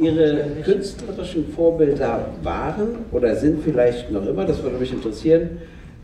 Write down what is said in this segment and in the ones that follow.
Ihre künstlerischen Vorbilder waren oder sind vielleicht noch immer, das würde mich interessieren,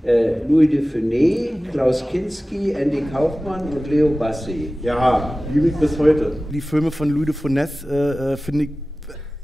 äh, Louis de Funès, Klaus Kinski, Andy Kaufmann und Leo Bassi. Ja, liebe ich bis heute. Die Filme von Louis de Funès äh, äh finde ich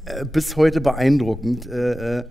äh, bis heute beeindruckend. Äh, äh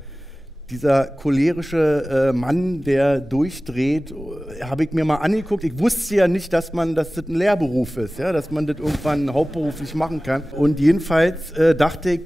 dieser cholerische Mann, der durchdreht, habe ich mir mal angeguckt. Ich wusste ja nicht, dass man, dass das ein Lehrberuf ist, ja, dass man das irgendwann hauptberuflich machen kann. Und jedenfalls dachte ich,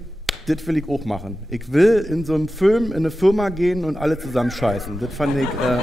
das will ich auch machen. Ich will in so einem Film in eine Firma gehen und alle zusammen scheißen. Das fand ich, äh,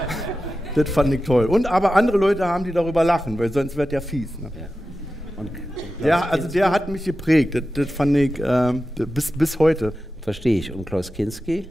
das fand ich toll. Und aber andere Leute haben, die darüber lachen, weil sonst wird der fies. Ne? Ja. Und der, also der hat mich geprägt. Das, das fand ich äh, bis, bis heute. Verstehe ich. Und Klaus Kinski?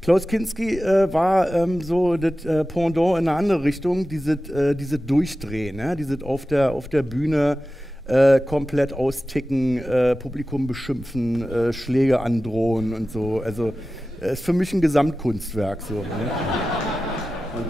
Klaus Kinski äh, war ähm, so das äh, Pendant in eine andere Richtung, dieses äh, diese Durchdrehen, ne? dieses auf der, auf der Bühne äh, komplett austicken, äh, Publikum beschimpfen, äh, Schläge androhen und so. Also äh, ist für mich ein Gesamtkunstwerk. So,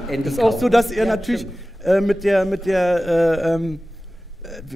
ne? Ist auch so, dass er natürlich mit der, mit der äh, ähm,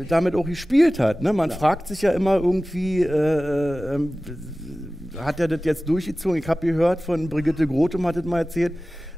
damit auch gespielt hat. Ne? Man ja. fragt sich ja immer irgendwie, ähm, hat er das jetzt durchgezogen? Ich habe gehört von Brigitte Grotem, hat das mal erzählt,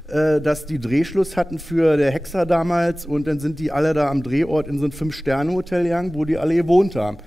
äh, dass die Drehschluss hatten für der Hexer damals und dann sind die alle da am Drehort in so ein Fünf-Sterne-Hotel gegangen, wo die alle gewohnt haben.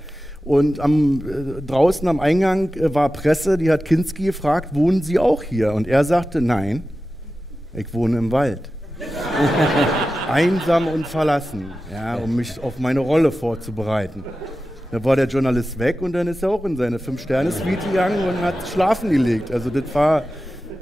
Und am, äh, draußen am Eingang äh, war Presse, die hat Kinski gefragt, wohnen Sie auch hier? Und er sagte, nein, ich wohne im Wald. Einsam und verlassen, ja, um mich auf meine Rolle vorzubereiten. Da war der Journalist weg und dann ist er auch in seine Fünf-Sterne-Suite gegangen und hat schlafen gelegt. Also das war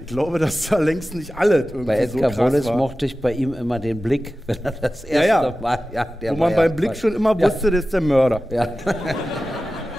ich glaube, dass da längst nicht alle irgendwie Bei Edgar so Wallace mochte ich bei ihm immer den Blick, wenn er das erste ja, ja. Mal, ja, Wo man beim Blick schon immer wusste, das ist der Mörder. Ja.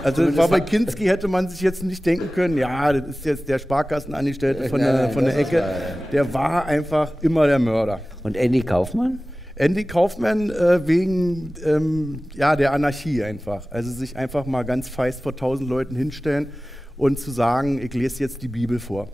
Also das war bei Kinski hätte man sich jetzt nicht denken können, ja, das ist jetzt der Sparkassenangestellte von, der, von der Ecke. War, der war einfach immer der Mörder. Und Andy Kaufmann? Andy Kaufmann äh, wegen ähm, ja, der Anarchie einfach. Also sich einfach mal ganz feist vor tausend Leuten hinstellen und zu sagen, ich lese jetzt die Bibel vor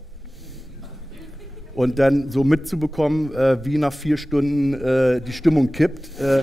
und dann so mitzubekommen, äh, wie nach vier Stunden äh, die Stimmung kippt, äh,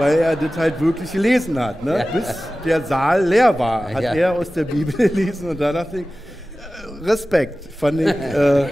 weil er das halt wirklich gelesen hat. Ne? Ja. Bis der Saal leer war, hat ja. er aus der Bibel gelesen und da dachte ich, äh, Respekt, fand ich äh,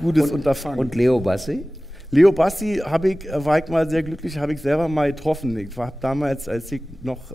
gutes und, Unterfangen. Und Leo Bassi? Leo Bassi habe ich, äh, war ich mal sehr glücklich, habe ich selber mal getroffen. Ich war damals, als ich noch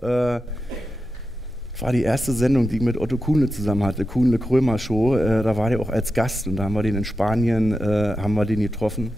war die erste Sendung, die ich mit Otto Kuhne zusammen hatte, Kuhne Krömer Show. Äh, da war der auch als Gast und da haben wir den in Spanien, äh, haben wir den getroffen.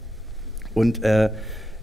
Und äh,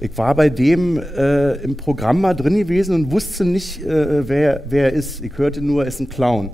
ich war bei dem äh, im Programm mal drin gewesen und wusste nicht, äh, wer, wer er ist. Ich hörte nur, er ist ein Clown.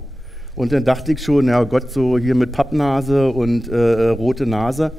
Und dann dachte ich schon, ja Gott, so hier mit Pappnase und äh, rote Nase.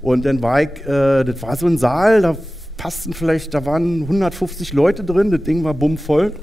Und dann war ich, das war so ein Saal, da passten vielleicht, da waren 150 Leute drin, das Ding war bummvoll.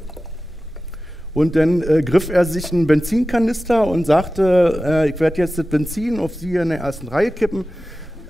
Und dann äh, griff er sich einen Benzinkanister und sagte, äh, ich werde jetzt das Benzin auf Sie in der ersten Reihe kippen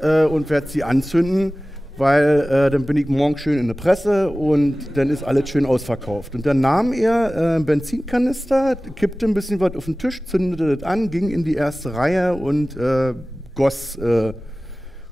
äh, und werde Sie anzünden, weil äh, dann bin ich morgen schön in der Presse und dann ist alles schön ausverkauft. Und dann nahm er äh, einen Benzinkanister, kippte ein bisschen was auf den Tisch, zündete das an, ging in die erste Reihe und äh, goss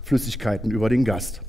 Flüssigkeiten über den Gast.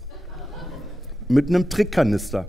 Mit einem Trickkanister.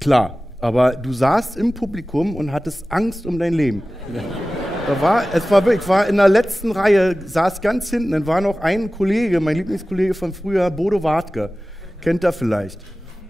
Klar, aber du saßt im Publikum und hattest Angst um dein Leben. Da war, es war ich war in der letzten Reihe, saß ganz hinten, dann war noch ein Kollege, mein Lieblingskollege von früher, Bodo Wartke, kennt er vielleicht.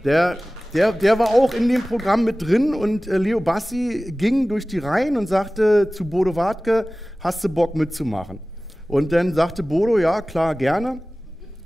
Der, der, der war auch in dem Programm mit drin und äh, Leo Bassi ging durch die Reihen und sagte zu Bodo Wartke, hast du Bock mitzumachen? Und dann sagte Bodo, ja, klar, gerne.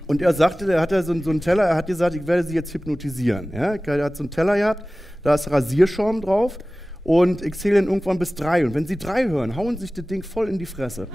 Und er sagte, er hatte so, so einen Teller, er hat gesagt, ich werde sie jetzt hypnotisieren. Ja? Er hat so einen Teller gehabt da ist Rasierschaum drauf und ich zähle dann irgendwann bis drei. Und wenn Sie drei hören, hauen sich das Ding voll in die Fresse.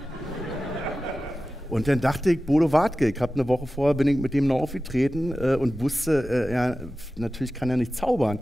Und dann dachte ich, Bodo Wartke, ich habe eine Woche vorher, bin ich mit dem noch aufgetreten äh, und wusste, äh, ja, natürlich kann er nicht zaubern.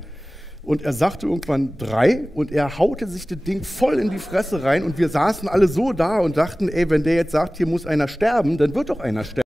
Und er sagte irgendwann drei und er haute sich das Ding voll in die Fresse rein und wir saßen alle so da und dachten, ey, wenn der jetzt sagt, hier muss einer sterben, dann wird doch einer sterben.